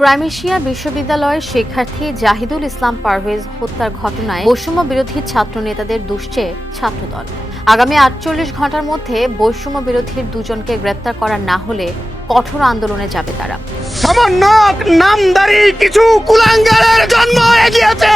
প্রাইমেশিয়া বিশ্ববিদ্যালয়ের শিক্ষার্থী জাহিদুল ইসলাম পারভেজ হত্যার ঘটনায় বৈষম্য বিরোধী ছাত্র নেতাদের দুষছে ছাত্রদল। আগামী আটচল্লিশ ঘণ্টার মধ্যে বৈষম্য বিরোধীর দুজনকে গ্রেপ্তার করা না হলে কঠোর আন্দোলনে যাবে তারা। সামান্য নামদারি কিছু কুলাঙ্গারের জন্ম এগিয়েছে।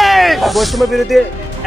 বৈষম্য বিরোধী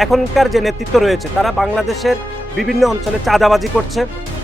এখনকার যে নেতৃত্ব রয়েছে তারা বাংলাদেশের বিভিন্ন অঞ্চলে চাঁদাবাজি করছে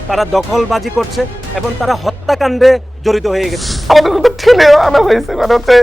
তারা দখলবাজি করছে এবং তারা হত্যাকাণ্ডে জড়িত হয়ে গেছে। আমাদের কিন্তু ঠেলে আনা হয়েছে মানে হচ্ছে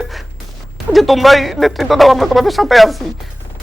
যে তোমরাই নেতৃত্ব দাও আমরা তোমাদের সাথে আছি।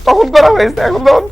তখন করা হয়েছে এখন যখন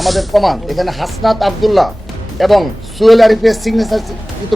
আমাদের প্রমাণ এখানে হাসনাত আব্দুল্লাহ এবং সোহেল আরিফের সিগনেচার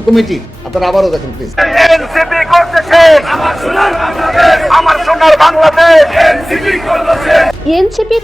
কমিটি। আপনারা আবারও দেখেন প্লিজ এনসিপি করতেছে। আমার সোনার বাংলাদেশ এনসিপি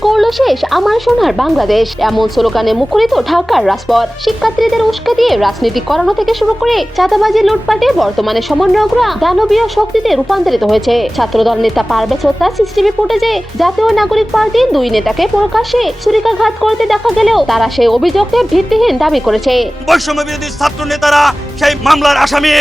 করল শেষ, আমার সোনার বাংলাদেশ। এমন স্লোগানে মুখরিত ঢাকার রাজপথ। শিক্ষার্থীদের উস্কে দিয়ে রাজনীতি করানো থেকে শুরু করে চাঁদাবাজি লুটপাটে বর্তমানে সমন্বয়করা দানবীয় শক্তিতে রূপান্তরিত হয়েছে। ছাত্রদল নেতা পারভেজ হত্যা সিসিটিভি ফুটেজে। জাতীয় নাগরিক পার্টি দুই নেতাকে প্রকাশ্যে ছুরিকাঘাত করতে দেখা গেলেও তারা সেই অভিযোগকে ভিত্তিহীন দাবি করেছে। বৈষম্য বিরোধী ছাত্র নেতারা সেই মামলার আসামি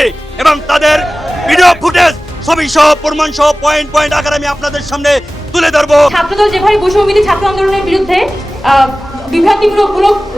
এবং তাদের ভিডিও ফুটেজ ছবি সহ প্রমাণ সহ পয়েন্ট পয়েন্ট আকারে আমি আপনাদের সামনে তুলে ধরবো। ছাত্রদল যেভাবে বৈষম্যবিধি ছাত্র আন্দোলনের বিরুদ্ধে বিভ্রান্তিমূলক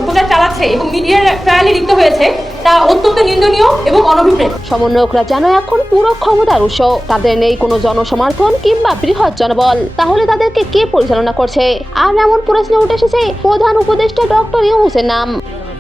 প্রচার চালাচ্ছে এবং মিডিয়ার ট্রায়ালে লিপ্ত হয়েছে তা অত্যন্ত নিন্দনীয় এবং অনভিপ্রেত। সমন্বয়করা যেন এখন পুরো ক্ষমতার উৎস। তাদের নেই কোনো জনসমর্থন কিংবা বৃহৎ জনবল। তাহলে তাদেরকে কে পরিচালনা করছে? আর এমন প্রশ্ন উঠে এসেছে প্রধান উপদেষ্টা ডক্টর ইউনুসের নাম।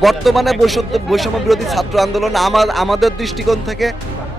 বর্তমানে বৈষম্য বৈষম্য বিরোধী ছাত্র আন্দোলন আমার আমাদের দৃষ্টিকোণ থেকে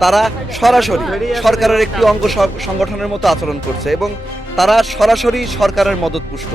তারা সরাসরি সরকারের একটি অঙ্গ সংগঠনের মতো আচরণ করছে এবং তারা সরাসরি সরকারের মদতপুষ্ট।